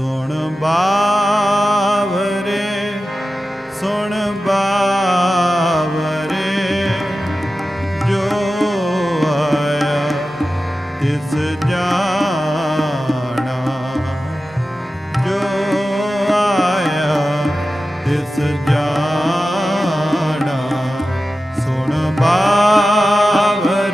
ਸੁਣ ਬਾ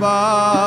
Bye.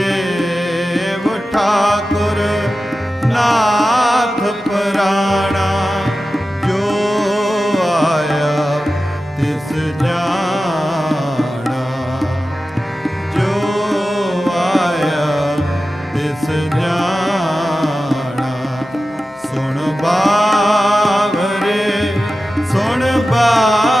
Ah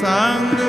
三.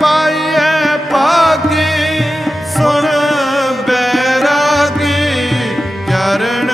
ਪਾਈਐ ਪਾਗੇ ਸੁਣ ਬੈਰਾਗੀ ਚਰਨ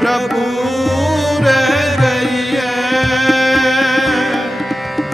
ਪ੍ਰਭੂ ਰਹਿ ਗਈਐ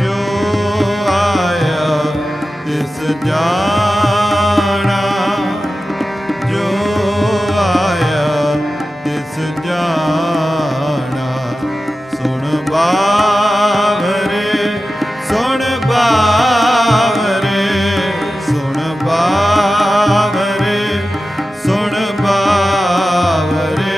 ਜੋ ਆਇਆ ਤਿਸ ਜਾਨ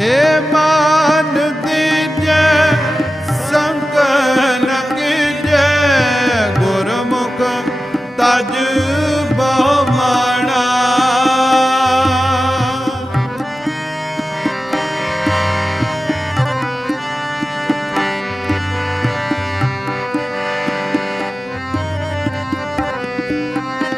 ਏ ਮਾਨ ਗੁਰਮੁਖ ਤਜ ਬਮਾਣਾ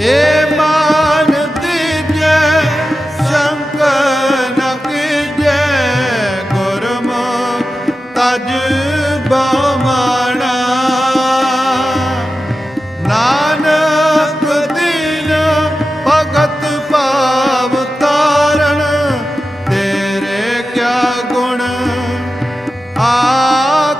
ਏ